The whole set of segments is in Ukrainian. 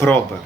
Проби.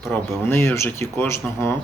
Проби. Вони є в житті кожного,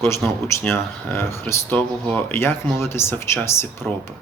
кожного учня е, Христового. Як молитися в часі проби?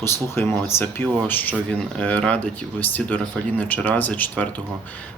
Послухаймо отця Піо, що він е, радить в листі до Рафаліни Черази 4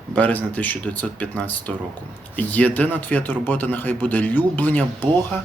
березня 1915 року. Єдина твоя турбота нехай буде люблення Бога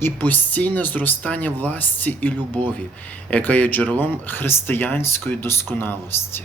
і постійне зростання власті і любові, яка є джерелом християнської досконалості.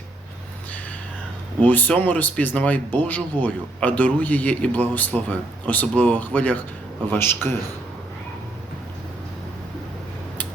У усьому розпізнавай Божу волю, а даруй її і благослови, особливо в хвилях важких.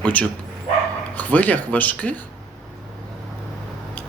Отже, в хвилях важких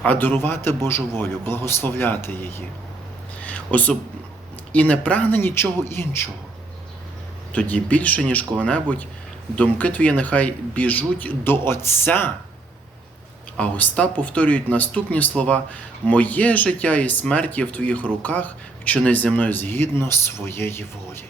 адарувати Божу волю, благословляти її. Особ... І не прагне нічого іншого. Тоді більше, ніж коли-небудь, думки твої нехай біжуть до Отця. А уста повторюють наступні слова: Моє життя і смерть є в твоїх руках, вчини зі мною згідно своєї волі.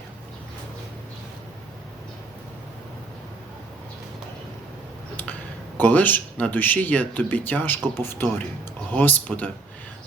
Коли ж на душі є тобі тяжко повторюй, Господи,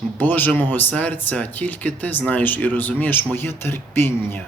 Боже мого серця, тільки Ти знаєш і розумієш моє терпіння,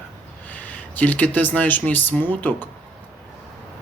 тільки Ти знаєш мій смуток,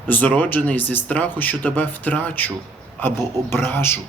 зроджений зі страху, що тебе втрачу або ображу.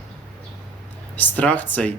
Страх цей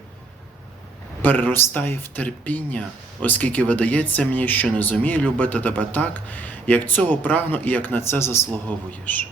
переростає в терпіння, оскільки видається мені, що не зумію любити тебе так, як цього прагну і як на це заслуговуєш.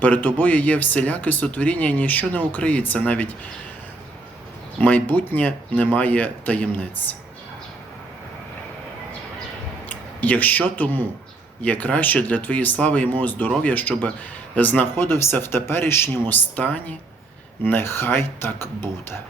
Перед тобою є всіляке сотворіння, і ніщо не укриється, навіть майбутнє не має таємниць. Якщо тому є краще для твоєї слави і мого здоров'я, щоб знаходився в теперішньому стані, нехай так буде.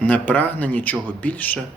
Не прагне нічого більше,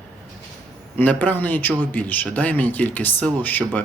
не прагне нічого більше. Дай мені тільки силу, щоб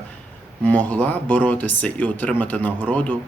могла боротися і отримати нагороду,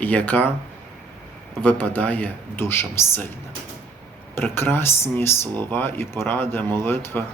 яка випадає душам сильним. Прекрасні слова і поради, молитви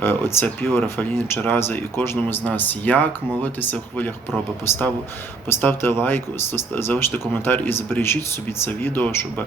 отця Піо Рафаліни Чараза і кожному з нас, як молитися в хвилях проби. Постав, поставте лайк, залиште коментар і збережіть собі це відео, щоб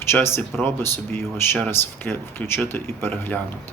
в часі проби собі його ще раз вклю- включити і переглянути.